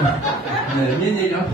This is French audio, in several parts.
Euh, Néné, là.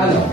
Alors,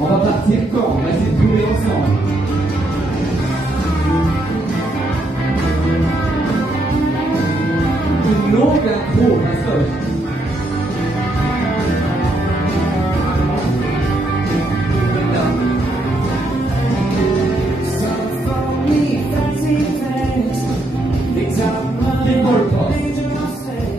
on va partir quand? On va essayer de jouer ensemble. Une longue intro. Un, deux,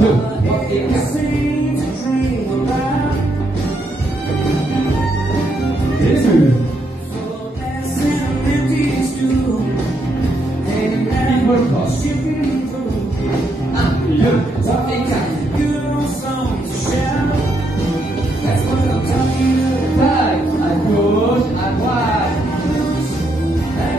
do.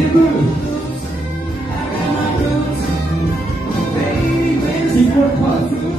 Baby Ruth. Baby Ruth. Secret possible.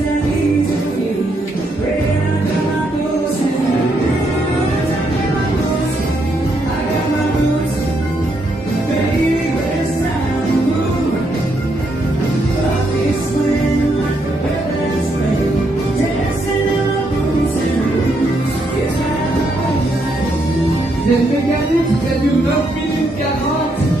Denn wir werden nicht, denn wir dürfen.